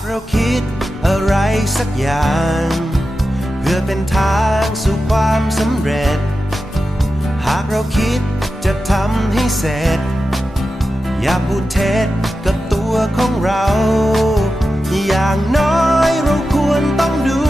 ากเราคิดอะไรสักอย่าง เพื่อเป็นทางสู่ความสำเร็จ หากเราคิดจะทำให้เสร็จ อย่าพูดเท็จกับตัวของเรา อย่างน้อยเราควรต้องดู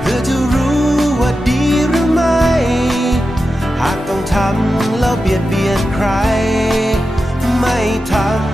เพื่อจะรู้ว่าดีหรือไม่ หากต้องทำแล้วเบียดเบียนใคร ไม่ทำ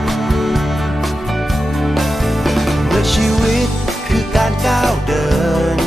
ก้าวเดิน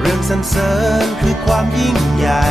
เรื่องสรรเสริญคือความยิ่งใหญ่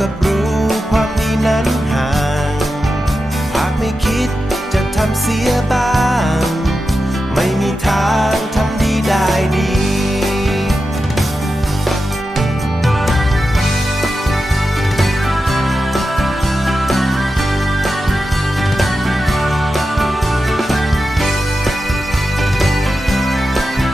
กับรู้ความดีนั้นห่างหากไม่คิดจะทำเสียบ้าง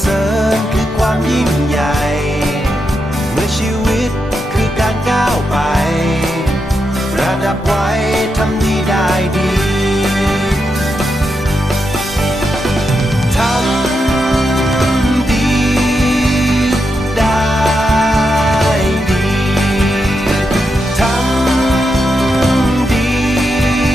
เสริญคือความยิ่ง